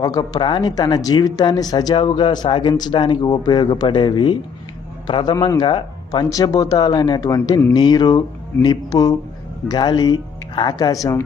ఒక ప్రాణి తన జీవితాన్ని సజావుగా సాగించడానికి ఉపయోగపడేవి ప్రథమంగా పంచభూతాలైనటువంటి నీరు నిప్పు గాలి ఆకాశం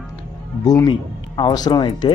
భూమి అవసరమైతే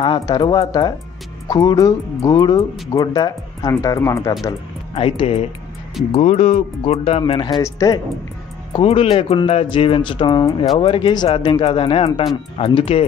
ఆ తరువాత కూడు గూడు గుడ్డ అంటారు మన పెద్దలు. అయితే గూడు గుడ్డ మినహాయిస్తే కూడు లేకుండా జీవించటం ఎవరికీ సాధ్యం కాదనే అంటాను అందుకే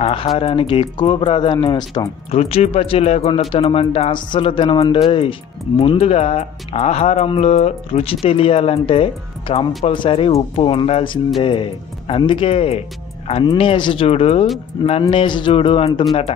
ఆహారానికి ఎక్కువ ప్రాధాన్యం ఇస్తాం. రుచి పచ్చి లేకుండా తినమంటే అస్సలు తినమండి. ముందుగా ఆహారంలో రుచి తెలియాలంటే కంపల్సరీ ఉప్పు ఉండాల్సిందే. అందుకే అన్నీ వేసి చూడు నన్నేసి చూడు అంటుందట.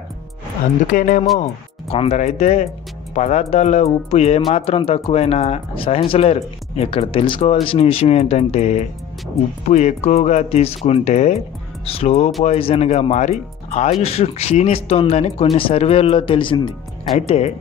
అందుకేనేమో కొందరైతే పదార్థాల్లో ఉప్పు ఏమాత్రం తక్కువైనా సహించలేరు. ఇక్కడ తెలుసుకోవాల్సిన విషయం ఏంటంటే ఉప్పు ఎక్కువగా తీసుకుంటే స్లో పాయిజన్గా మారి ఆయుష్ క్షీణిస్తోందని కొన్ని సర్వేల్లో తెలిసింది. అయితే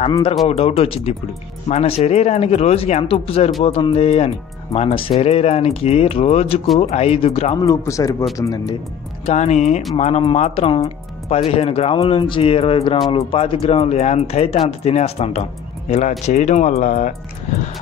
అందరికి ఒక డౌట్ వచ్చింది ఇప్పుడు. మన శరీరానికి రోజుకి ఎంత ఉప్పు సరిపోతుంది అని. మన శరీరానికి రోజుకు ఐదు గ్రాములు ఉప్పు సరిపోతుందండి. కానీ మనం మాత్రం పదిహేను గ్రాముల నుంచి ఇరవై గ్రాములు పాతి గ్రాములు ఎంత అయితే అంత తినేస్తుంటాం. ఇలా చేయడం వల్ల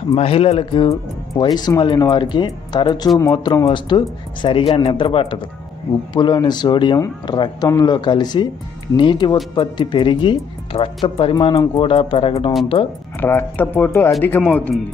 మహిళలకు వయసు మళ్ళిన వారికి తరచూ మూత్రం వస్తూ సరిగా నిద్ర పట్టదు. ఉప్పులోని సోడియం రక్తంలో కలిసి నీటి ఉత్పత్తి పెరిగి రక్త పరిమాణం కూడా పెరగడంతో రక్తపోటు అధికమవుతుంది.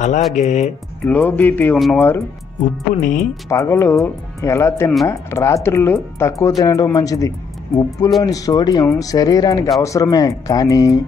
అలాగే లో బీపీ ఉన్నవారు ఉప్పుని పగలు ఎలా తిన్నా రాత్రులు తక్కువ తినడం మంచిది. ఉప్పులోని సోడియం శరీరానికి అవసరమే కానీ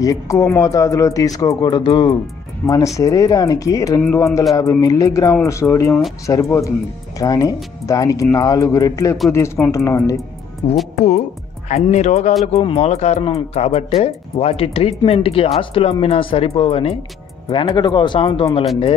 ఎక్కువ మోతాదులో తీసుకోకూడదు. మన శరీరానికి రెండు వందల యాభై మిల్లీగ్రాముల సోడియం సరిపోతుంది. కానీ దానికి నాలుగు రెట్లు ఎక్కువ తీసుకుంటున్నామండి. ఉప్పు అన్ని రోగాలకు మూల కారణం కాబట్టే వాటి ట్రీట్మెంట్కి ఆస్తులు అమ్మినా సరిపోవని వెనకటికి ఒక సామెత ఉందండి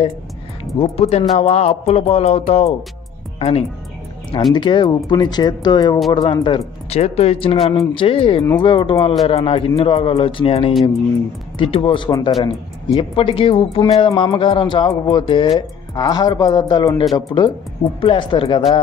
ఉప్పు తిన్నావా అప్పుల పాలవుతావు అని. అందుకే ఉప్పుని చేత్తో ఇవ్వకూడదు అంటారు. చేత్తో ఇచ్చిన కాడ నుంచి నువ్వే ఇవ్వటం వల్లరా నాకు ఇన్ని రోగాలు వచ్చినాయి అని తిట్టిపోసుకుంటారని ఇప్పటికీ ఉప్పు మీద మమకారం చావకపోతే ఆహార పదార్థాలు వండేటప్పుడు ఉప్పులేస్తారు కదా.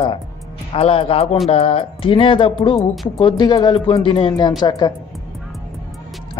అలా కాకుండా తినేటప్పుడు ఉప్పు కొద్దిగా కలుపుకొని తినేయండి అంచక్క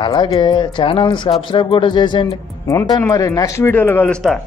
అలాగే ఛానల్ని సబ్స్క్రైబ్ కూడా చేసేయండి. ఉంటాను మరి నెక్స్ట్ వీడియోలో కలుస్తా.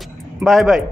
Bye bye.